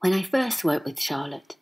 When I first worked with Charlotte,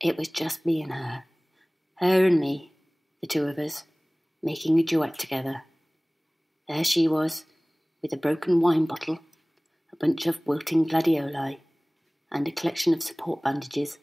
it was just me and her. Her and me, the two of us, making a duet together. There she was, with a broken wine bottle, a bunch of wilting gladioli, and a collection of support bandages.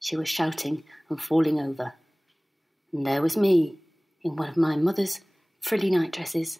She was shouting and falling over. And there was me, in one of my mother's frilly nightdresses,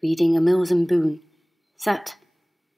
reading a Mills and Boon, sat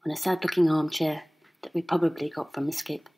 on a sad looking armchair that we probably got from a skip.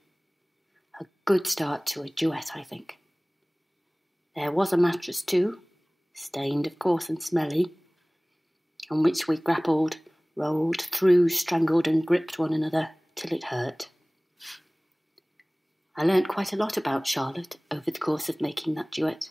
A good start to a duet, I think. There was a mattress too, stained of course and smelly, on which we grappled, rolled, threw, strangled, and gripped one another till it hurt. I learnt quite a lot about Charlotte over the course of making that duet.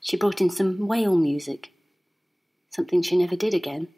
She brought in some whale music, something she never did again.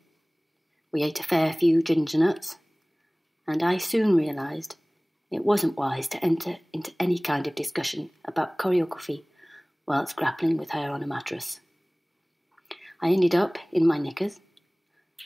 We ate a fair few ginger nuts, and I soon realised it wasn't wise to enter into any kind of discussion about choreography whilst grappling with her on a mattress. I ended up in my knickers,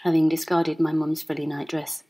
having discarded my mum's frilly nightdress.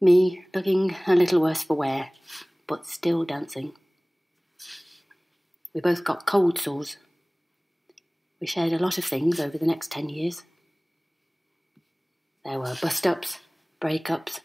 Me looking a little worse for wear, but still dancing. We both got cold sores. We shared a lot of things over the next ten years. There were bust ups, break ups,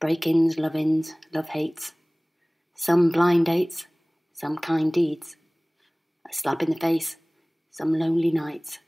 break ins, love ins, love hates, some blind dates, some kind deeds, a slap in the face, some lonely nights,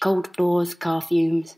cold floors, car fumes,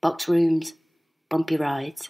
box rooms, bumpy rides,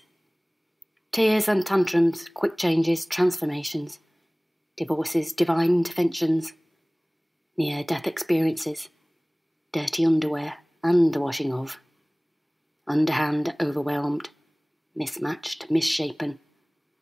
tears and tantrums, quick changes, transformations, divorces, divine interventions, near death experiences, dirty underwear and the washing of, underhand, overwhelmed, mismatched, misshapen,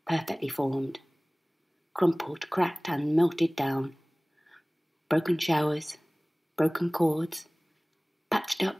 perfectly formed, crumpled, cracked, and melted down, broken showers, broken cords, patched up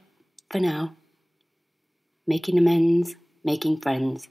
for now, making amends, making friends,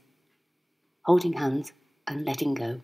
holding hands and letting go.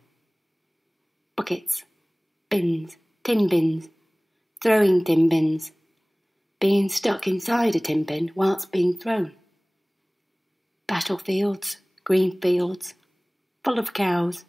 Buckets, bins, tin bins, throwing tin bins, being stuck inside a tin bin whilst being thrown. Battlefields, green fields, full of cows,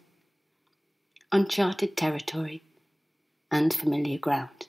uncharted territory, and familiar ground.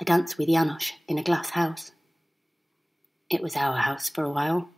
I danced with Janosch in a glass house. It was our house for a while.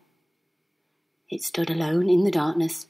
It stood alone in the darkness,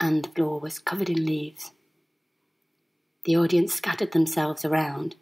and the floor was covered in leaves. The audience scattered themselves around,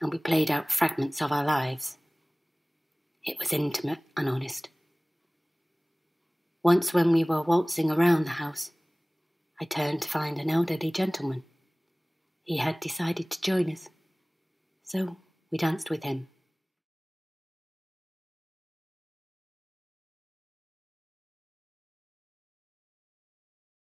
and we played out fragments of our lives. It was intimate and honest. Once, when we were waltzing around the house, I turned to find an elderly gentleman. He had decided to join us, so we danced with him.